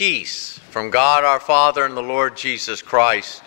peace from God our Father and the Lord Jesus Christ.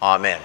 Amen.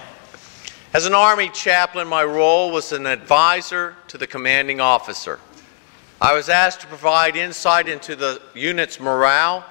As an Army chaplain, my role was an advisor to the commanding officer. I was asked to provide insight into the unit's morale,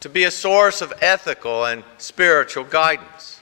to be a source of ethical and spiritual guidance.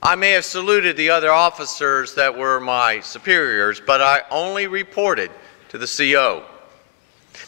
I may have saluted the other officers that were my superiors, but I only reported to the CO.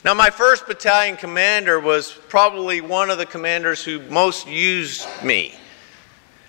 Now, my first battalion commander was probably one of the commanders who most used me.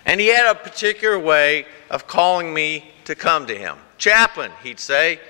And he had a particular way of calling me to come to him. Chaplain, he'd say,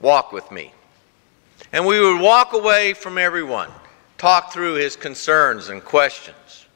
walk with me. And we would walk away from everyone, talk through his concerns and questions.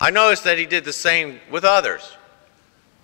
I noticed that he did the same with others.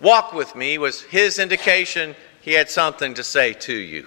Walk with me was his indication he had something to say to you.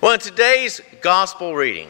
Well, in today's gospel reading,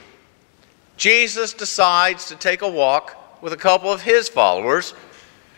Jesus decides to take a walk with a couple of his followers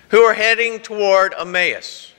who are heading toward Emmaus,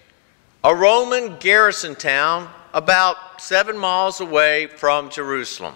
a Roman garrison town about seven miles away from Jerusalem.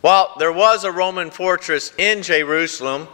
While there was a Roman fortress in Jerusalem,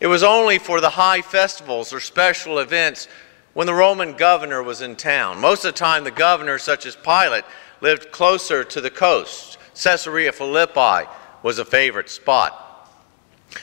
it was only for the high festivals or special events when the Roman governor was in town. Most of the time, the governor, such as Pilate, lived closer to the coast. Caesarea Philippi was a favorite spot.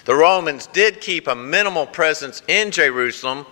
The Romans did keep a minimal presence in Jerusalem,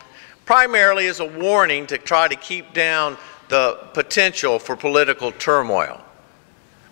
primarily as a warning to try to keep down the potential for political turmoil.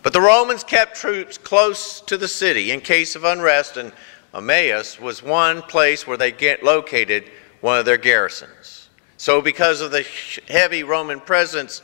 But the Romans kept troops close to the city in case of unrest, and Emmaus was one place where they get located one of their garrisons. So, because of the heavy Roman presence,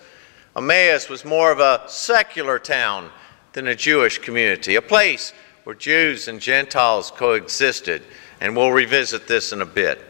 Emmaus was more of a secular town than a Jewish community, a place where Jews and Gentiles coexisted, and we'll revisit this in a bit.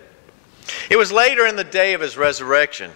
It was later in the day of his resurrection,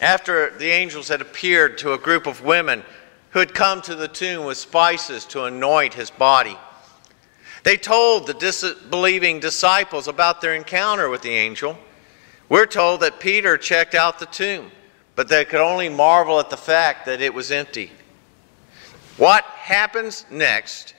after the angels had appeared to a group of women who had come to the tomb with spices to anoint his body. They told the disbelieving disciples about their encounter with the angel. We're told that Peter checked out the tomb, but they could only marvel at the fact that it was empty. What happens next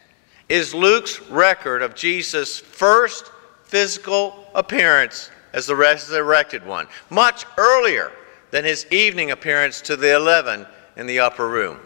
is Luke's record of Jesus' first physical appearance as the resurrected one, much earlier than his evening appearance to the eleven in the upper room.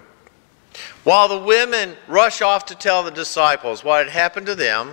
While the women rush off to tell the disciples what had happened to them,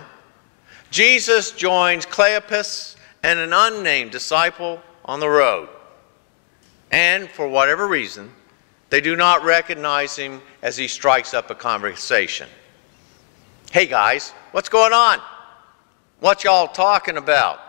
Jesus joins Cleopas and an unnamed disciple on the road. And for whatever reason, they do not recognize him as he strikes up a conversation. Hey guys, what's going on? What y'all talking about?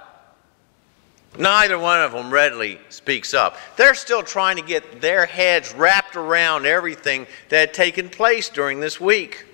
Neither one of them readily speaks up. They're still trying to get their heads wrapped around everything that had taken place during this week.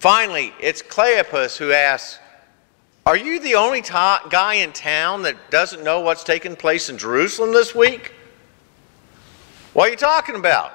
Finally, it's Cleopas who asks, Are you the only guy in town that doesn't know what's taking place in Jerusalem this week? What are you talking about?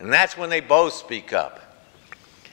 And that's when they both speak up.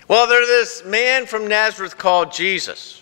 Well, there's this man from Nazareth called Jesus.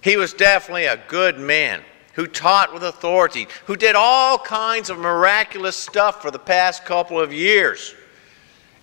He was definitely a good man who taught with authority, who did all kinds of miraculous stuff for the past couple of years.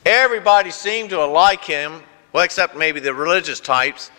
Everybody seemed to like him, well, except maybe the religious types.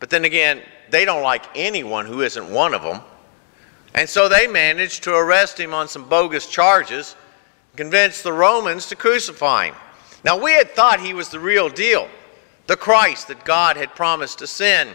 But then again, they don't like anyone who isn't one of them. And so they managed to arrest him on some bogus charges convinced the Romans to crucify him. Now, we had thought he was the real deal, the Christ that God had promised to send.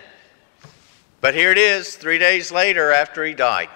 But here it is, three days later after he died.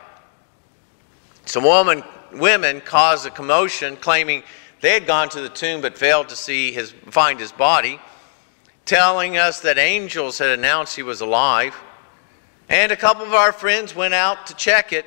Some woman, women caused a commotion claiming they had gone to the tomb but failed to see his, find his body, telling us that angels had announced he was alive. And a couple of our friends went out to check it.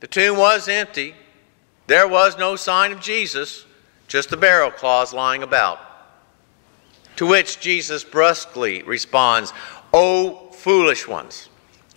The tomb was empty. There was no sign of Jesus, just the barrel cloths lying about. To which Jesus brusquely responds, O foolish ones,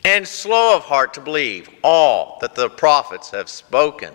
and slow of heart to believe all that the prophets have spoken.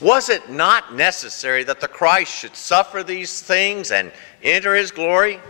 Was it not necessary that the Christ should suffer these things and enter his glory?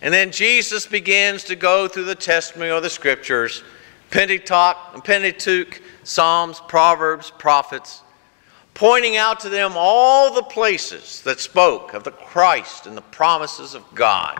And then Jesus begins to go through the testimony of the scriptures, Pentateuch, Pentateuch Psalms, Proverbs, prophets, pointing out to them all the places that spoke of the Christ and the promises of God.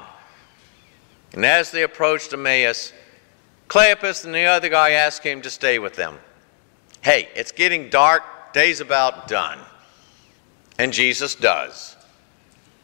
And as they approached Emmaus, Cleopas and the other guy asked him to stay with them. Hey, it's getting dark, day's about done. And Jesus does.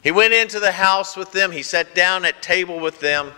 He went into the house with them, he sat down at table with them.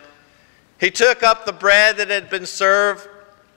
He took up the bread that had been served,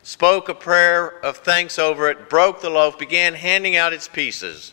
spoke a prayer of thanks over it, broke the loaf, began handing out its pieces.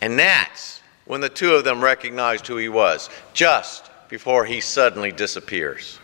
And that's when the two of them recognized who he was, just before he suddenly disappears.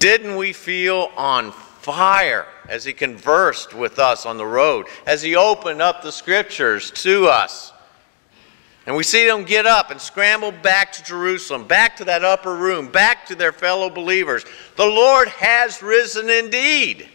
Didn't we feel on fire as he conversed with us on the road, as he opened up the scriptures to us? And we see them get up and scramble back to Jerusalem, back to that upper room, back to their fellow believers. The Lord has risen indeed.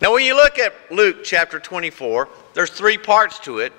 Now, when you look at Luke chapter 24, there's three parts to it.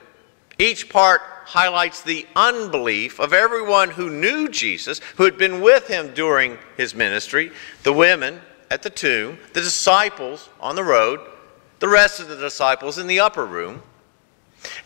Each part highlights the unbelief of everyone who knew Jesus, who had been with him during his ministry, the women at the tomb, the disciples on the road, the rest of the disciples in the upper room.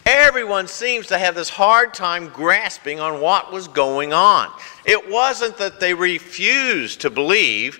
Everyone seems to have this hard time grasping on what was going on. It wasn't that they refused to believe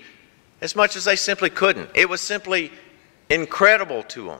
as much as they simply couldn't, it was simply incredible to them.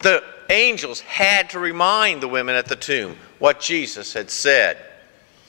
The angels had to remind the women at the tomb what Jesus had said.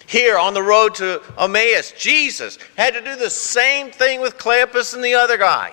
Here on the road to Emmaus, Jesus had to do the same thing with Cleopas and the other guy.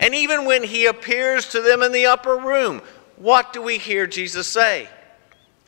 And even when he appears to them in the upper room, what do we hear Jesus say?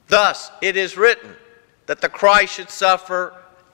Thus it is written that the Christ should suffer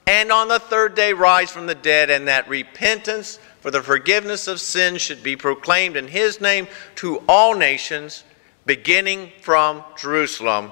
and on the third day rise from the dead, and that repentance for the forgiveness of sins should be proclaimed in his name to all nations, beginning from Jerusalem.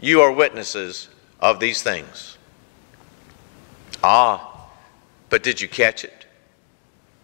You are witnesses of these things. Ah, but did you catch it?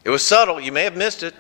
It was subtle. You may have missed it.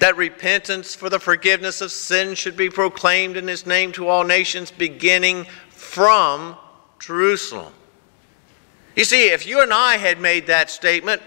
That repentance for the forgiveness of sin should be proclaimed in his name to all nations, beginning from Jerusalem. You see, if you and I had made that statement,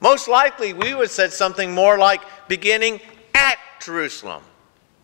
most likely we would have said something more like beginning at Jerusalem,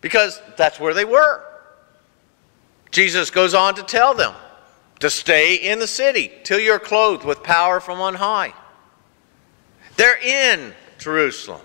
because that's where they were. Jesus goes on to tell them to stay in the city till you're clothed with power from on high. They're in Jerusalem,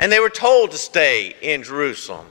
and they were told to stay in Jerusalem.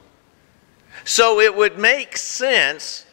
So it would make sense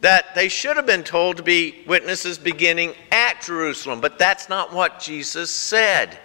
that they should have been told to be witnesses beginning at Jerusalem, but that's not what Jesus said.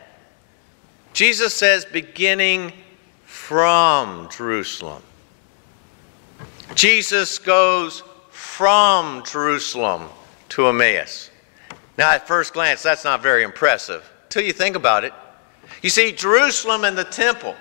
Jesus says beginning from Jerusalem. Jesus goes from Jerusalem to Emmaus. Now, at first glance, that's not very impressive until you think about it. You see, Jerusalem and the temple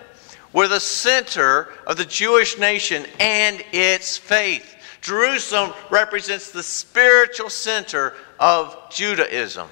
were the center of the Jewish nation and its faith. Jerusalem represents the spiritual center of Judaism.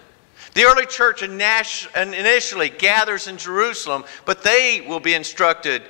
The early church initially gathers in Jerusalem, but they will be instructed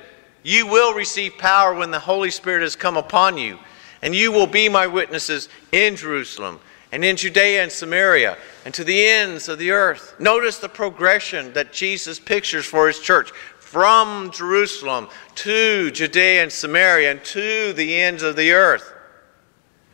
you will receive power when the Holy Spirit has come upon you and you will be my witnesses in Jerusalem and in Judea and Samaria and to the ends of the earth. Notice the progression that Jesus pictures for his church from Jerusalem to Judea and Samaria and to the ends of the earth.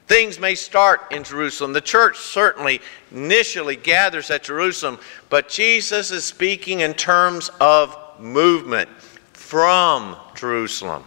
Things may start in Jerusalem. The church certainly initially gathers at Jerusalem, but Jesus is speaking in terms of movement from Jerusalem.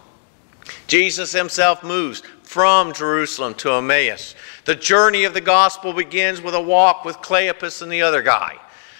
Jesus himself moves from Jerusalem to Emmaus. The journey of the gospel begins with a walk with Cleopas and the other guy.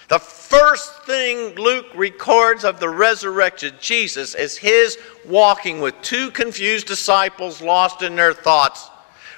The first thing Luke records of the resurrected Jesus is his walking with two confused disciples lost in their thoughts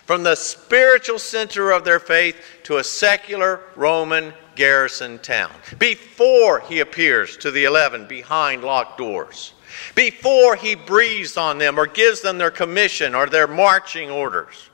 from the spiritual center of their faith to a secular Roman garrison town. Before he appears to the eleven behind locked doors before he breathes on them or gives them their commission or their marching orders.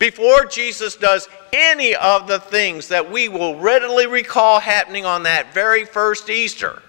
Before Jesus does any of the things that we will readily recall happening on that very first Easter,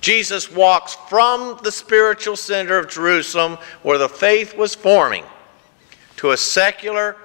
Jesus walks from the spiritual center of Jerusalem, where the faith was forming, to a secular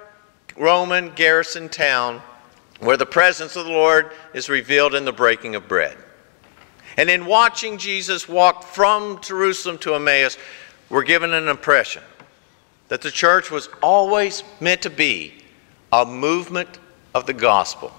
Roman garrison town where the presence of the Lord is revealed in the breaking of bread. And in watching Jesus walk from Jerusalem to Emmaus, we're given an impression that the church was always meant to be a movement of the gospel.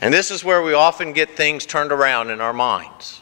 And this is where we often get things turned around in our minds.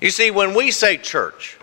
You see, when we say church,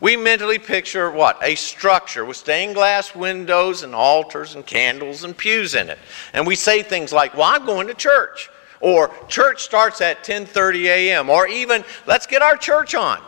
we mentally picture what? A structure with stained glass windows and altars and candles and pews in it. And we say things like, well, I'm going to church. Or church starts at 10:30 a.m. Or even, let's get our church on.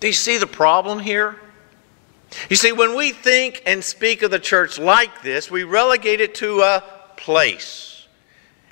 Do you see the problem here? You see, when we think and speak of the church like this, we relegate it to a place.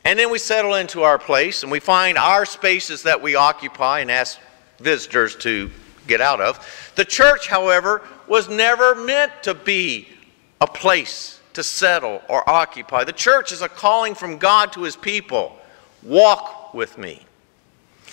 And then we settle into our place and we find our spaces that we occupy and ask visitors to get out of. The church, however, was never meant to be a place to settle or occupy. The church is a calling from God to his people. Walk with me.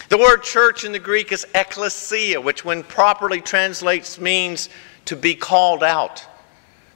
The word church in the Greek is ekklesia, which, when properly translates, means to be called out.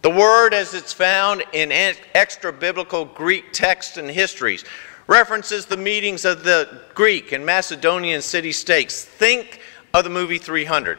The word, as it's found in extra biblical Greek texts and histories, references the meetings of the Greek and Macedonian city states. Think of the movie 300,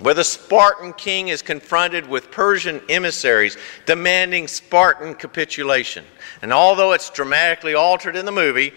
where the Spartan king is confronted with Persian emissaries demanding Spartan capitulation. And although it's dramatically altered in the movie,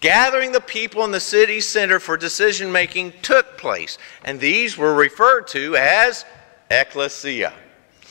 gathering the people in the city center for decision making took place, and these were referred to as ecclesia.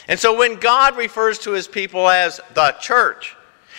And so when God refers to his people as the church,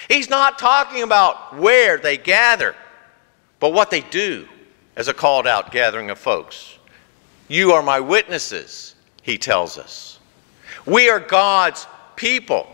he's not talking about where they gather, but what they do as a called out gathering of folks. You are my witnesses, he tells us. We are God's people,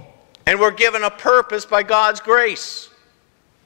and we're given a purpose by God's grace.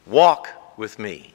Walk with me.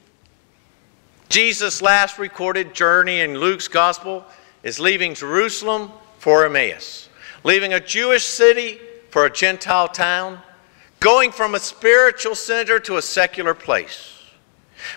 Jesus' last recorded journey in Luke's gospel is leaving Jerusalem for Emmaus, leaving a Jewish city for a Gentile town, going from a spiritual center to a secular place.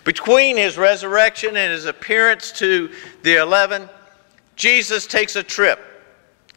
Between his resurrection and his appearance to the eleven, Jesus takes a trip,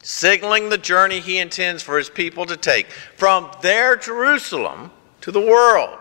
signaling the journey he intends for his people to take from their Jerusalem to the world.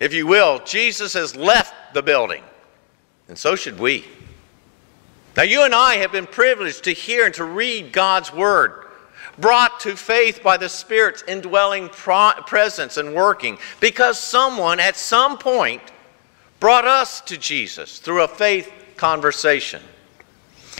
If you will, Jesus has left the building, and so should we. Now, you and I have been privileged to hear and to read God's Word, brought to faith by the Spirit's indwelling presence and working, because someone at some point brought us to Jesus through a faith conversation.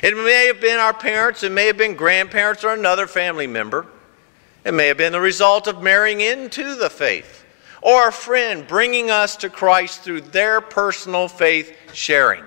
It may have been our parents, it may have been grandparents or another family member. It may have been the result of marrying into the faith, or a friend bringing us to Christ through their personal faith sharing.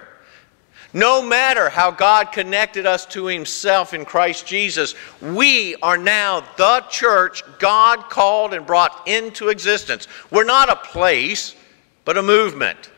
No matter how God connected us to Himself in Christ Jesus, we are now the church God called and brought into existence. We're not a place, but a movement,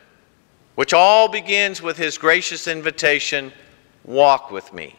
which all begins with His gracious invitation walk with me.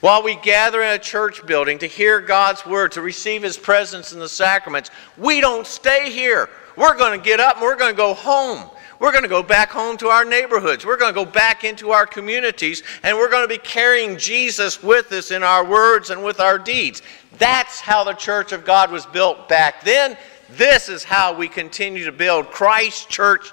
While we gather in a church building to hear God's word, to receive His presence in the sacraments, we don't stay here. We're going to get up and we're going to go home. We're going to go back home to our neighborhoods. We're going to go back into our communities, and we're going to be carrying Jesus with us in our words and with our deeds. That's how the church of God was built back then. This is how we continue to build Christ's church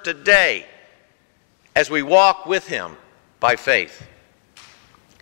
today as we walk with him by faith.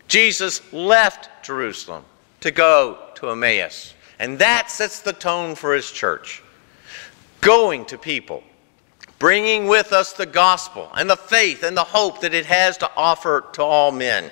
Jesus left Jerusalem to go to Emmaus, and that sets the tone for his church. Going to people bringing with us the gospel and the faith and the hope that it has to offer to all men.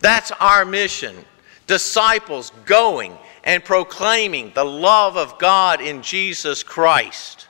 That's our mission. Disciples going and proclaiming the love of God in Jesus Christ.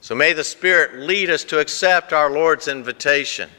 So may the Spirit lead us to accept our Lord's invitation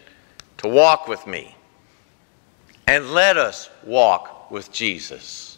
to walk with me. And let us walk with Jesus.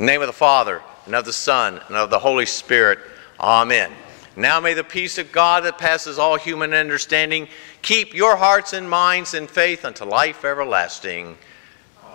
In the name of the Father, and of the Son, and of the Holy Spirit. Amen. Now may the peace of God that passes all human understanding keep your hearts and minds in faith unto life everlasting.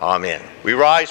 Amen. We rise